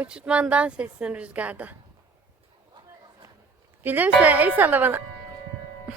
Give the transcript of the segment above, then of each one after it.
Uçurtman dans etsin rüzgarda. Gülümse el salla bana.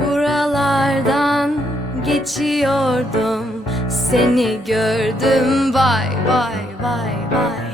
Buralardan geçiyordum Seni gördüm. Vay vay vay vay.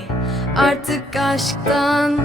Artık aşktan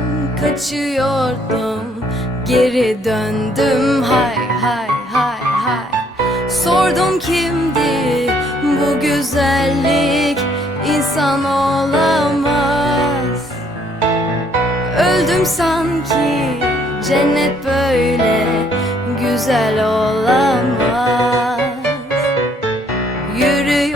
kaçıyordum. Geri döndüm. Hay hay hay hay. Sordum kimdi bu güzellik? İnsan olamaz. Öldüm sanki. Cennet böyle güzel olamaz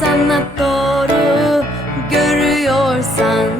sana doğru görüyorsan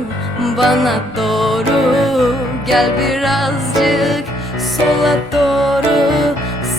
bana doğru. Gel birazcık sola doğru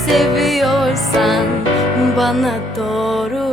seviyorsan bana doğru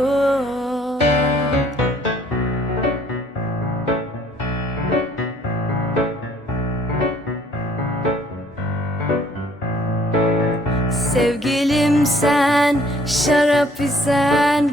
Sevgilim sen, şarap isen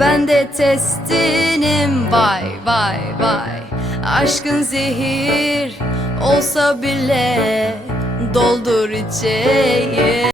Ben de testinim. Vay vay vay. Aşkın zehir olsa bile Doldur içeyi